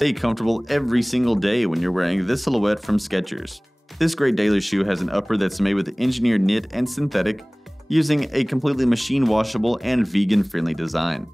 stay comfortable every single day when you're wearing this silhouette from Skechers. This great daily shoe has an upper that's made with engineered knit and synthetic, using a completely machine washable and vegan friendly design.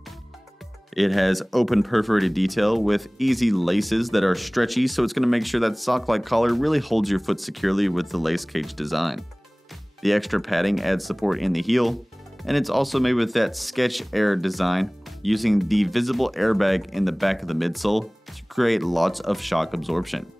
It has open perforated detail with easy laces that are stretchy so it's going to make sure that sock-like collar really holds your foot securely with the lace cage design. The extra padding adds support in the heel, and it's also made with that Sketch Air design using the visible airbag in the back of the midsole to create lots of shock absorption.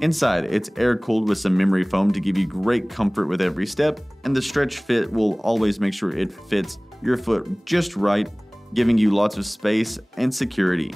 Inside, it's air cooled with some memory foam to give you great comfort with every step, and the stretch fit will always make sure it fits your foot just right, giving you lots of space and security.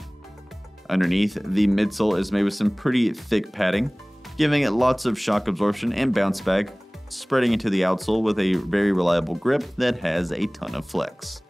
Underneath, the midsole is made with some pretty thick padding, giving it lots of shock absorption and bounce back, spreading into the outsole with a very reliable grip that has a ton of flex.